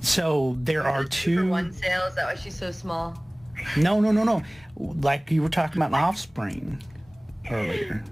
So there are For two. one sale, is that why she's so small? No, no, no, no. Like you were talking about offspring earlier.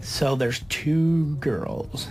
So there's two girls.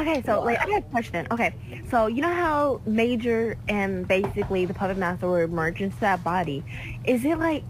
Okay, so like I got a question. Okay, so you know how Major and basically the Puppet Master were merged into that body? Is it like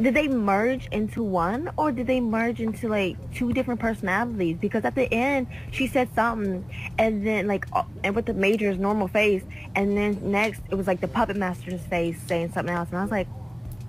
did they merge into one or did they merge into like two different personalities? Because at the end she said something and then like uh, and with the Major's normal face and then next it was like the Puppet Master's face saying something else and I was like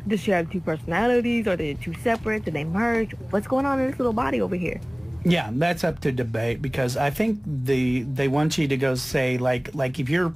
does she have two personalities? Are they two separate? Did they merge? What's going on in this little body over here? Yeah, that's up to debate because I think the they want you to go say like like if you're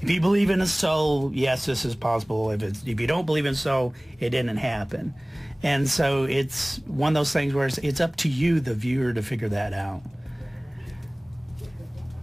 if you believe in a soul, yes, this is possible. If it's if you don't believe in soul, it didn't happen. And so it's one of those things where it's, it's up to you, the viewer, to figure that out.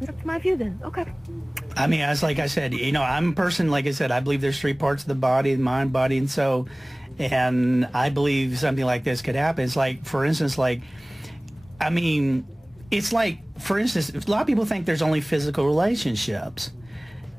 That's my view then. Okay. I mean, as like I said, you know, I'm a person, like I said, I believe there's three parts of the body, mind, body, and soul. And I believe something like this could happen. It's like, for instance, like, I mean, it's like, for instance, a lot of people think there's only physical relationships.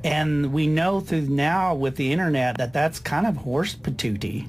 And we know through now with the internet that that's kind of horse patootie.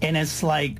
And it's like,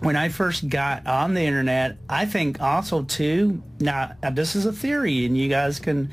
when I first got on the internet, I think also too, now this is a theory and you guys can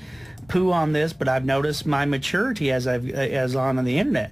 poo on this, but I've noticed my maturity as I've, as on the internet.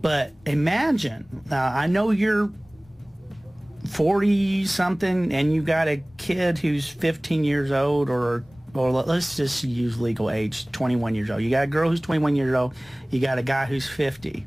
But imagine, uh, I know you're 40 something and you got a kid who's 15 years old or or let- let's just use legal age 21 years old. You got a girl who's 21 years old you got a guy who's 50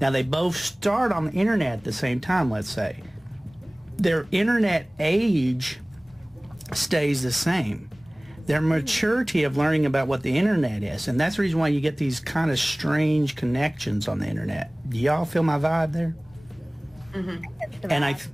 now they both start on the internet at the same time let's say. Their internet age stays the same. Their hmm. maturity of learning about what the internet is and that's the reason why you get these kind of strange connections on the internet. Do y'all feel my vibe there? Mm-hmm. And I, th-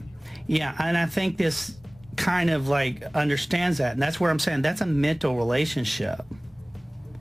yeah, and I think this kind of like understands that, and that's where I'm saying that's a mental relationship.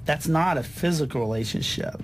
That's not a physical relationship.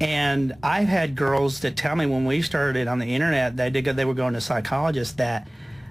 And I've had girls that tell me when we started on the internet, they did, they were going to psychologists that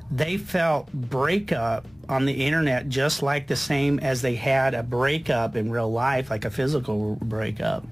they felt breakup on the internet just like the same as they had a breakup in real life, like a physical breakup.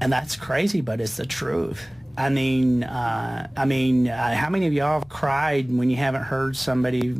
And that's crazy, but it's the truth. I mean, uh, I mean, uh, how many of y'all have cried when you haven't heard somebody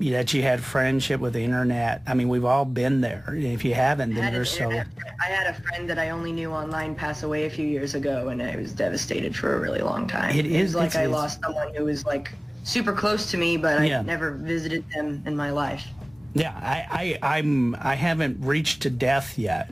that you had friendship with the internet? I mean, we've all been there. If you haven't, then you're so. I had a friend that I only knew online pass away a few years ago, and I was devastated for a really long time. It It is- like it's- I it's- lost someone who was like super close to me, but Yeah. I never visited them in my life. Yeah, I, I, I'm, I haven't reached to death yet.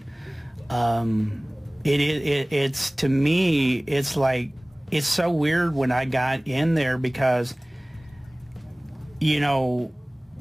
Um, it, it, it, it's to me, it's like, it's so weird when I got in there because, you know,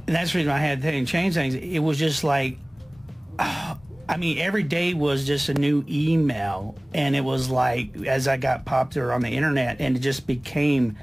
that's the reason I had to change things. It was just like, I mean, every day was just a new email, and it was like as I got popular on the internet, and it just became,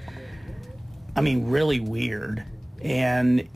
I mean, really weird, and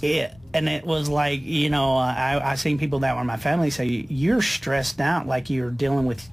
it and it was like you know I I seen people that were in my family say you're stressed out like you're dealing with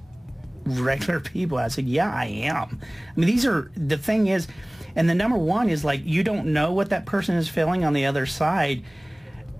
regular people. I said, yeah, I am. I mean, these are the thing is, and the number one is like you don't know what that person is feeling on the other side,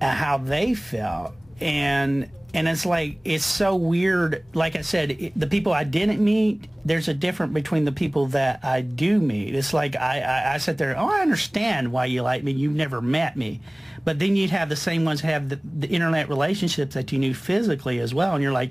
uh, how they felt, and and it's like it's so weird. Like I said, it, the people I didn't meet, there's a difference between the people that I do meet. It's like I, I I sit there, oh, I understand why you like me. You've never met me, but then you'd have the same ones have the, the internet relationships that you knew physically as well, and you're like.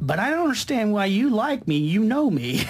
But I don't understand why you like me. You know me.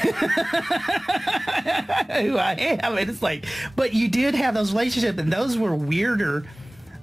who I am. And it's like, but you did have those relationships, and those were weirder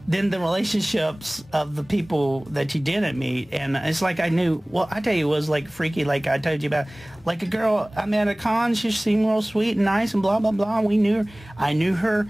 than the relationships of the people that you didn't meet. And it's like I knew. Well, I tell you, it was like freaky. Like I told you about, like a girl I met at a con. She seemed real sweet and nice and blah blah blah. We knew her. I knew her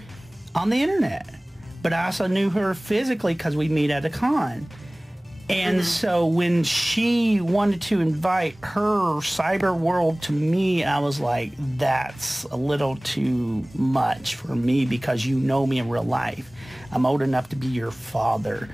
on the internet, but I also knew her physically because we meet at a con. And so when she wanted to invite her cyber world to me, I was like, that's a little too much for me because you know me in real life. I'm old enough to be your father.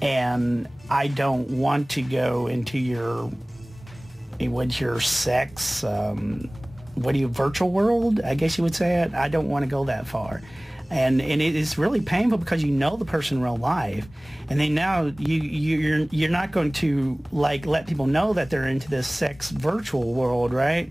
And I don't want to go into your, what's your sex, um, what do you, virtual world? I guess you would say it. I don't want to go that far and and it is really painful because you know the person in real life, and then now you you're you're not going to like let people know that they're into this sex virtual world, right?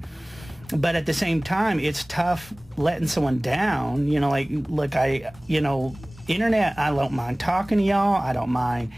But at the same time, it's tough letting someone down. You know, like look, I you know, internet. I don't mind talking to y'all. I don't mind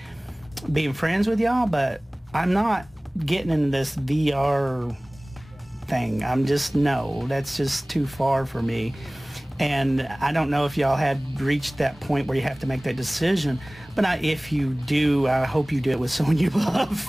being friends with y'all, but I'm not getting in this VR thing. I'm just no, that's just too far for me. And I don't know if y'all had reached that point where you have to make that decision, but I, if you do, I hope you do it with someone you love.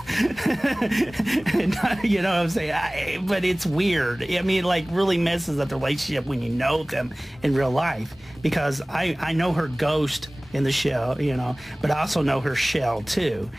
you know what I'm saying? I, but it's weird. I mean, like really messes up the relationship when you know them in real life because I, I know her ghost in the shell, you know, but I also know her shell too.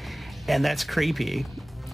And that's creepy.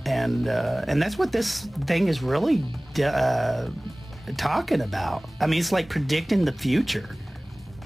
And, uh, and that's what this thing is really uh, talking about. I mean, it's like predicting the future.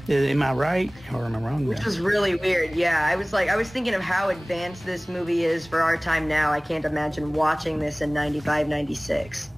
Am I right or am I wrong? Which was really weird. Yeah, I was like, I was thinking of how advanced this movie is for our time now. I can't imagine watching this in 95, 96.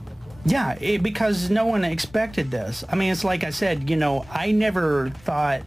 Yeah, it, because no one expected this. I mean, it's like I said, you know, I never thought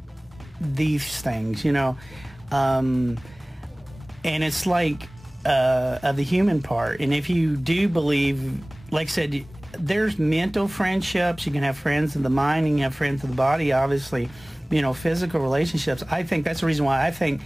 these things, you know, um, and it's like uh, of the human part. And if you do believe, like I said, there's mental friendships. You can have friends of the mind and you have friends of the body, obviously. You know, physical relationships. I think that's the reason why I think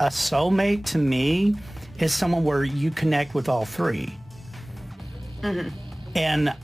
a soulmate to me is someone where you connect with all 3 mm-hmm. And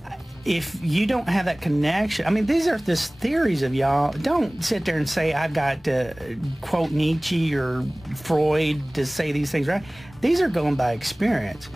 if you don't have that connection, I mean, these are just theories of y'all. Don't sit there and say I've got to quote Nietzsche or Freud to say these things, right? These are going by experience.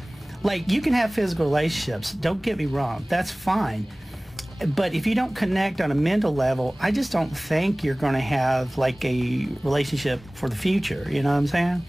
Like you can have physical relationships. Don't get me wrong. That's fine. But if you don't connect on a mental level, I just don't think you're going to have like a relationship for the future. You know what I'm saying?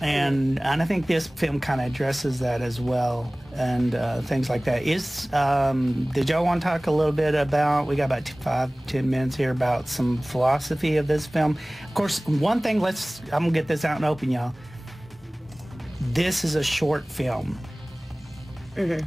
And and I think this film kind of addresses that as well and uh, things like that. Is um, did y'all want to talk a little bit about? We got about two, five ten minutes here about some philosophy of this film. Of course, one thing. Let's I'm gonna get this out and open, y'all this is a short film. Mm-hmm.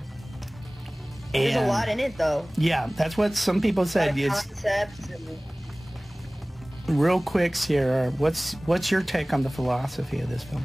There's a lot in it, though. Yeah, that's what some people said. concepts and... Real quick, Sierra, what's what's your take on the philosophy of this film?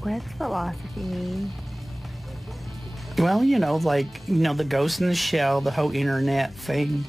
What's philosophy mean? Well, you know, like, you know, the ghost in the shell, the whole internet thing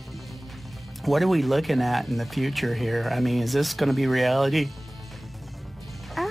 what are we looking at in the future here? I mean, is this going to be reality? Uh,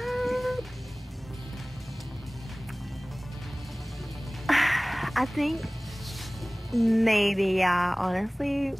I think maybe, yeah, honestly.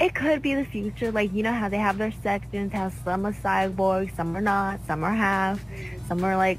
It could be the future. Like, you know how they have their sections, how some are cyborgs, some are not, some are half, some are like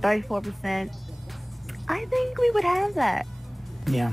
34%. I think we would have that. Yeah.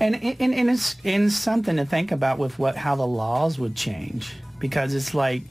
And, and, and it's, and something to think about with what how the laws would change. Because it's like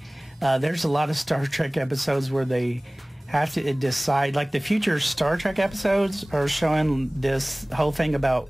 uh, there's a lot of Star Trek episodes where they have to decide like the future Star Trek episodes are showing this whole thing about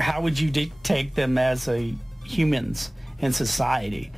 how would you take them as a humans in society.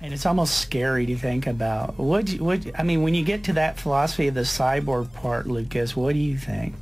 And it's almost scary to think about. What what I mean when you get to that philosophy of the cyborg part Lucas what do you think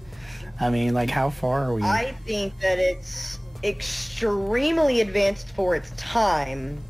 I mean, like, how far are we? I think that it's extremely advanced for its time,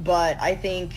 but I think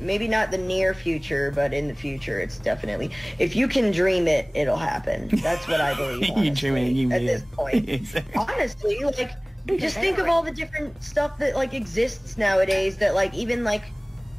maybe not the near future, but in the future, it's definitely. If you can dream it, it'll happen. That's what I believe. Honestly, you dream it, you at this point. honestly, like, just think of all the different stuff that like exists nowadays that like even like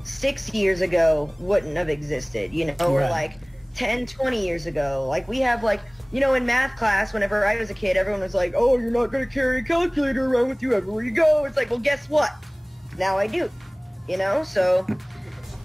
six years ago wouldn't have existed. You know, right. or like 10, 20 years ago. Like we have like you know, in math class, whenever I was a kid, everyone was like, oh, you're not going to carry a calculator around with you everywhere you go. It's like, well, guess what? Now I do. You know? So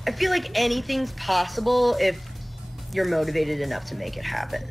I feel like anything's possible if you're motivated enough to make it happen.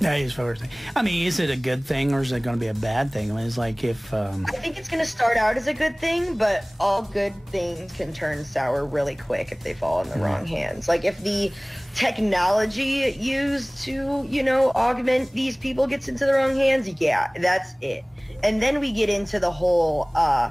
That is first. I mean, is it a good thing or is it going to be a bad thing? I mean, it's like if um, I think it's gonna start out as a good thing, but all good things can turn sour really quick if they fall in the wrong hands. Like if the technology used to, you know, augment these people gets into the wrong hands, yeah, that's it. And then we get into the whole uh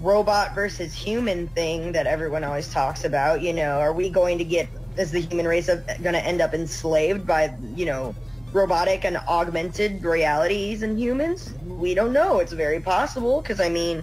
robot versus human thing that everyone always talks about, you know, are we going to get is the human race going to end up enslaved by, you know, robotic and augmented realities and humans? We don't know. It's very possible because I mean,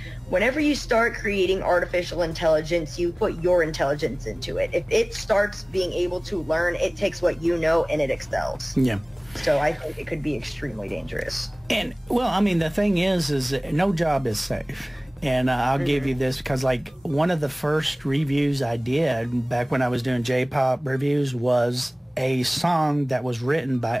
whenever you start creating artificial intelligence, you put your intelligence into it. If it starts being able to learn, it takes what you know and it excels. yeah. So I think it could be extremely dangerous. And well, I mean, the thing is, is no job is safe. And uh, I'll give you this because, like, one of the first reviews I did back when I was doing J-pop reviews was a song that was written by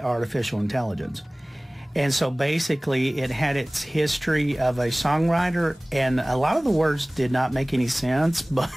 artificial intelligence. And so basically it had its history of a songwriter and a lot of the words did not make any sense, but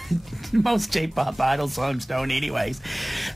most J-pop idol songs don't anyways.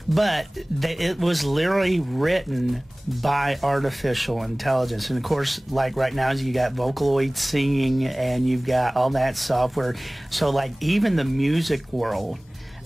But it was literally written by artificial intelligence. And of course, like right now you got Vocaloid singing and you've got all that software. So like even the music world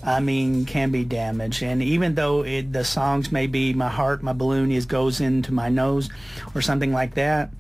I mean, can be damaged. And even though it, the songs may be "My Heart, My Balloon" is goes into my nose, or something like that,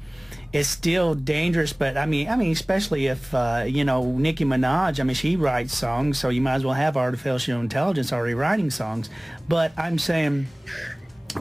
it's still dangerous. But I mean, I mean, especially if uh, you know Nicki Minaj. I mean, she writes songs, so you might as well have artificial intelligence already writing songs. But I'm saying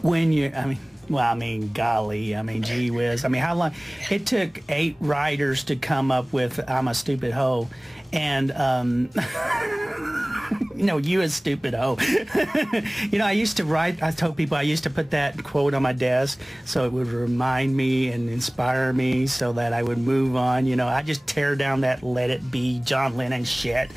when you, I mean. Well, I mean, golly, I mean, gee whiz. I mean, how long? It took eight writers to come up with "I'm a Stupid Hoe," and um, you know, you a stupid hoe. Oh. you know, I used to write, I told people I used to put that quote on my desk so it would remind me and inspire me so that I would move on. You know, I just tear down that let it be John Lennon shit.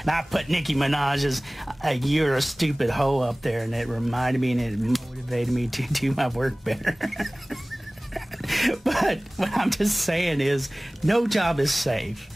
And I put Nicki Minaj's You're a Stupid Hoe up there and it reminded me and it motivated me to do my work better. but what I'm just saying is no job is safe.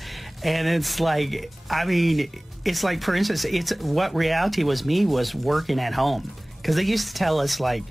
And it's like, I mean, it's like, for instance, it's what reality was me was working at home. Because they used to tell us, like,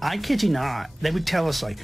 I kid you not, they would tell us, like,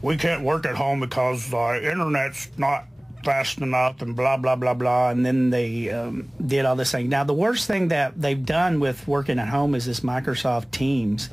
we can't work at home because the internet's not fast enough and blah, blah, blah, blah. And then they um, did all this thing. Now, the worst thing that they've done with working at home is this Microsoft Teams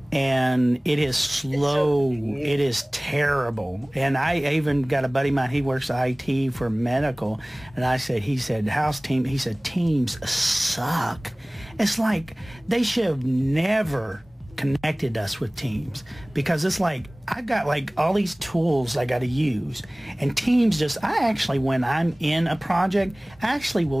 and it is slow. it is terrible. And I even got a buddy of mine. He works IT for medical, and I said, he said, "House team." He said, "Teams suck." It's like they should have never connected us with teams because it's like I've got like all these tools I got to use and teams just I actually when I'm in a project I actually will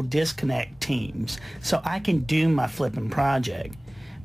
disconnect teams so I can do my flipping project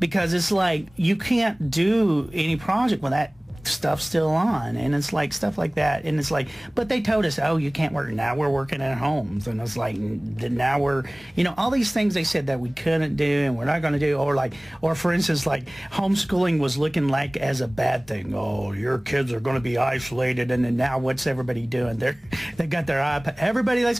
because it's like you can't do any project when that stuff's still on and it's like stuff like that and it's like but they told us oh you can't work now we're working at homes and it's like now we're you know all these things they said that we couldn't do and we're not going to do or like or for instance like homeschooling was looking like as a bad thing. Oh your kids are going to be isolated and then now what's everybody doing? They're they got their ipad everybody let's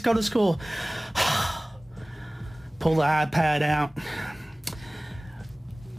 go to school. Pull the ipad out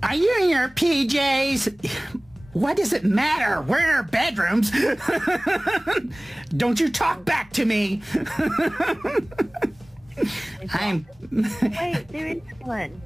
are you in your PJs? What does it matter? We're in our bedrooms. Don't you talk back to me. I'm. Wait, there is one.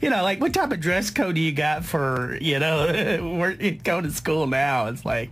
you know, like what type of dress code do you got for you know we're going to school now? It's like.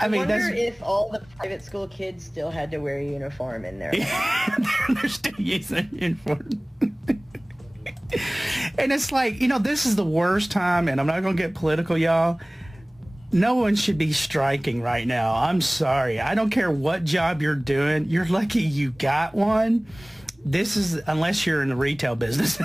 I, I mean, wonder that's if all the private school kids still had to wear a uniform in there. they're still using uniform. and it's like, you know, this is the worst time, and I'm not going to get political, y'all. No one should be striking right now. I'm sorry. I don't care what job you're doing. You're lucky you got one. This is unless you're in the retail business.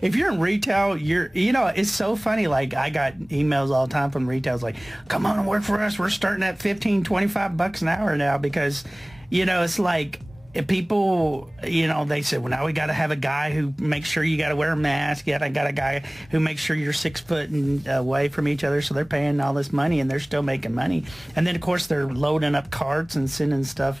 if you're in retail, you're you know it's so funny. Like I got emails all the time from retailers like, "Come on and work for us. We're starting at 15, 25 bucks an hour now because, you know, it's like if people, you know, they said, well, now we got to have a guy who makes sure you got to wear a mask. Yet I got a guy who makes sure you're six foot and, away from each other. So they're paying all this money and they're still making money. And then, of course, they're loading up carts and sending stuff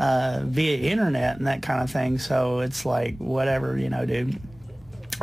uh, via internet and that kind of thing. So it's like, whatever, you know, dude.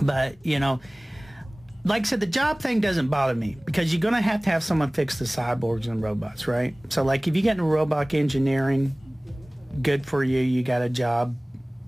But, you know, like I said, the job thing doesn't bother me because you're going to have to have someone fix the cyborgs and robots, right? So like if you get into robot engineering, good for you. You got a job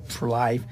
for life.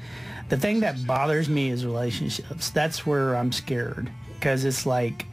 The thing that bothers me is relationships. That's where I'm scared because it's like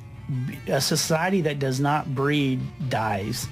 a society that does not breed dies.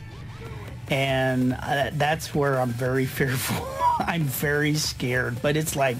And uh, that's where I'm very fearful. I'm very scared. But it's like,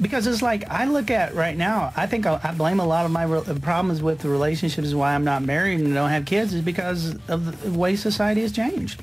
because it's like I look at right now, I think I, I blame a lot of my re- problems with the relationships why I'm not married and don't have kids is because of the way society has changed.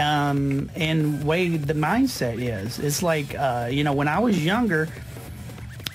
Um, and way the mindset is. It's like, uh, you know, when I was younger,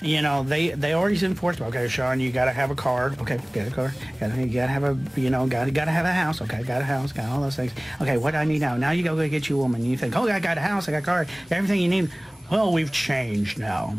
you know, they they always enforced. Okay, Sean, you got to have a car. Okay, get a car. Gotta, you got to have a, you know, got to got to have a house. Okay, got a house. Got all those things. Okay, what do I need now? Now you go go get you a woman. You think, oh, I got a house. I got a car. Everything you need. Well, we've changed now.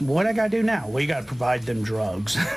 What I got to do now? Well, you got to provide them drugs.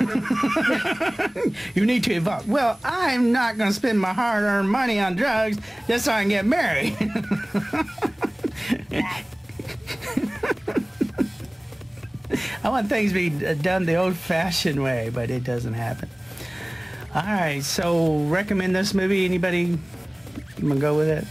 you need to evolve. Well, I'm not going to spend my hard-earned money on drugs just so I can get married. I want things to be done the old-fashioned way, but it doesn't happen. All right, so recommend this movie. Anybody I'm gonna go with it?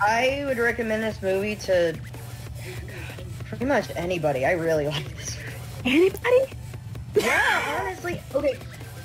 I would recommend this movie to pretty much anybody. I really like this. Anybody? Yeah, honestly, okay.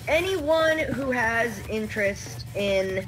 Anyone who has interest in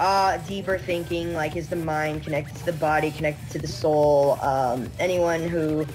uh, deeper thinking, like is the mind connected to the body, connected to the soul? Um, anyone who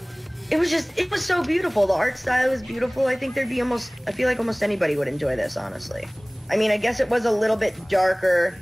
it was just it was so beautiful. The art style was beautiful. I think there'd be almost I feel like almost anybody would enjoy this, honestly. I mean, I guess it was a little bit darker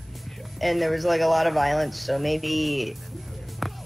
and there was like a lot of violence, so maybe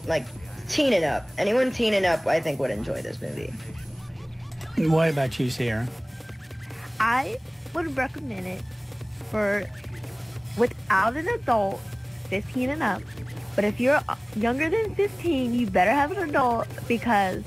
like teen and up. Anyone teening up I think would enjoy this movie. What about you, Sierra? I would recommend it for without an adult, 15 and up. But if you're younger than 15, you better have an adult because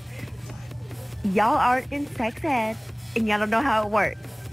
y'all aren't in sex ed and y'all don't know how it works.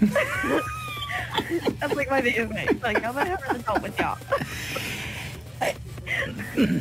That's like my biggest thing. Like y'all better have an adult with y'all.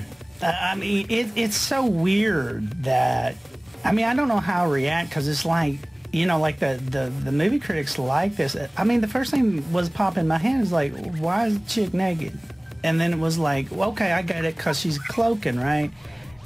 I mean, it, it's so weird that I mean, I don't know how to react because it's like, you know, like the, the, the movie critics like this. I mean, the first thing was pop in my head is like, why is the chick naked? And then it was like, well, okay, I get it because she's cloaking, right?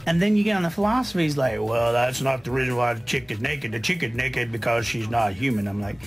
And then you get on the philosophy, he's like, well, that's not the reason why the chick is naked. The chick is naked because she's not human. I'm like,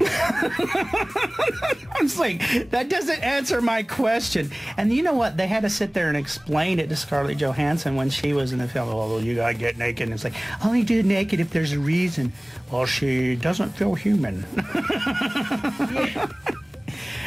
it's like that doesn't answer my question. And you know what? They had to sit there and explain it to Scarlett Johansson when she was in the film. Oh, well, you gotta get naked. And it's like only do naked if there's a reason. Well, she doesn't feel human.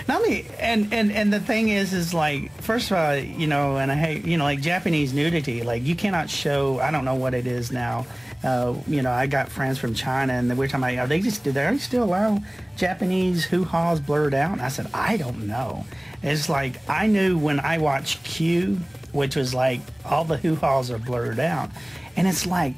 Not me. And, and and the thing is, is like first of all, you know, and I hate, you know, like Japanese nudity. Like you cannot show. I don't know what it is now. Uh, you know, I got friends from China, and we're talking about, are they just, do they still allow Japanese hoo-haws blurred out? And I said, I don't know. It's like, I knew when I watched Q, which was like, all the hoo-haws are blurred out. And it's like,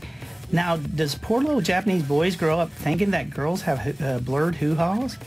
now, does poor little Japanese boys grow up thinking that girls have uh, blurred hoo-haws?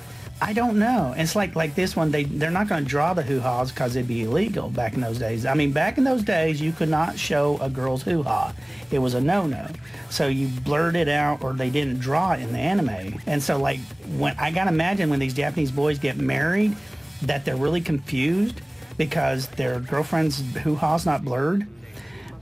I don't know. It's like like this one. They they're not going to draw the hoo haws because it'd be illegal back in those days. I mean, back in those days, you could not show a girl's hoo ha. It was a no no. So you blurred it out, or they didn't draw it in the anime. And so like when I gotta imagine when these Japanese boys get married, that they're really confused because their girlfriend's hoo ha's not blurred,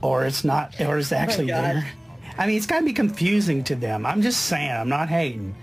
or it's not, or it's oh actually oh there. I mean, it's got to be confusing to them. I'm just saying. I'm not hating.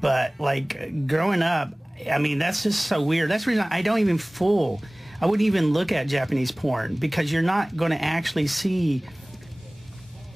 But like growing up, I mean, that's just so weird. That's the reason I don't even fool. I wouldn't even look at Japanese porn because you're not going to actually see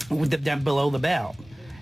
the, that below the belt.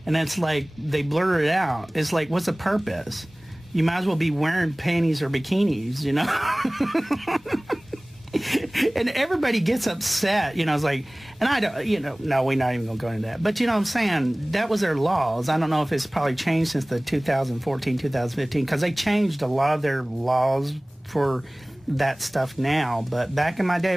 And it's like they blur it out. It's like, what's the purpose? You might as well be wearing panties or bikinis, you know? and everybody gets upset, you know, it's like, and I don't, you know, no, we're not even going to go into that. But, you know what I'm saying? That was their laws. I don't know if it's probably changed since the 2014, 2015, because they changed a lot of their laws for that stuff now. But back in my day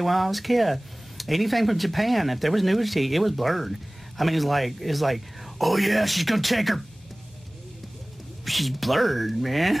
when I was a kid, anything from Japan, if there was nudity, it was blurred. I mean, it's like, it's like, oh yeah, she's going to take her she's blurred, man.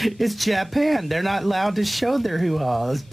it's Japan. They're not allowed to show their hoo-haws.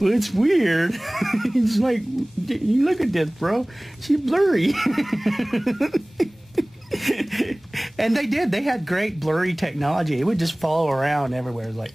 Well, it's weird. it's like, you look at this, bro. She's blurry. and they did. They had great blurry technology. It would just follow around everywhere. Like,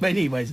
but anyways,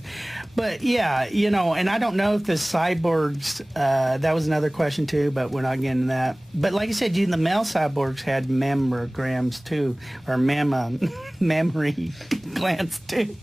but yeah, you know, and I don't know if the cyborgs. Uh, that was another question too, but we're not getting that. But like I said, you the male cyborgs had mammograms too, or mamma mammary glands too.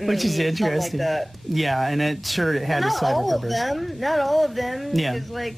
Which is Mm, like interesting. that. yeah, and it sure it had a Not cyber all of purpose. them. Not all of them. Yeah. Because like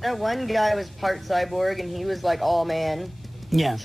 that one guy was part cyborg and he was like all man. Yeah.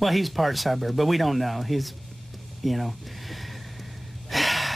Well, he's part cyborg, but we don't know. He's, you know,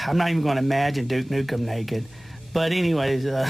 I'm not even going to imagine Duke Nukem naked. But anyways, uh,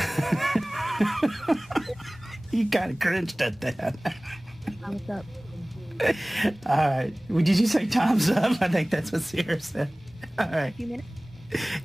you kind of cringed at that. Thumbs up. All right. Well, Did you say thumbs up? I think that's what Sierra said. All right. few minutes.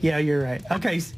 Yeah, you're right. Okay. s-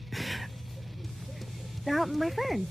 Now, my friend.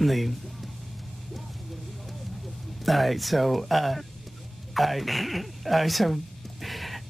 Leave. All right, so, uh, all right, all right, so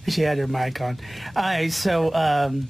she had her mic on. All right, so um,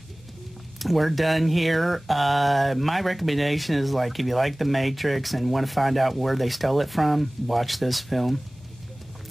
we're done here. Uh, my recommendation is like if you like The Matrix and want to find out where they stole it from, watch this film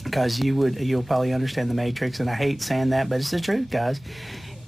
because you would you'll probably understand The Matrix. And I hate saying that, but it's the truth, guys.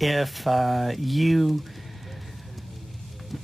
If uh, you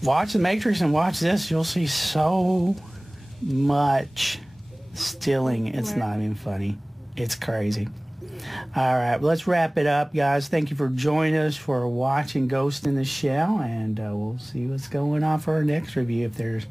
watch The Matrix and watch this, you'll see so much stealing. It's not even funny. It's crazy. All right, well, let's wrap it up, guys. Thank you for joining us for watching Ghost in the Shell, and uh, we'll see what's going on for our next review if there's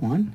one.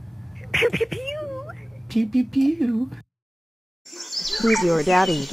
Pew pew pew. Pew pew pew. Who's your daddy?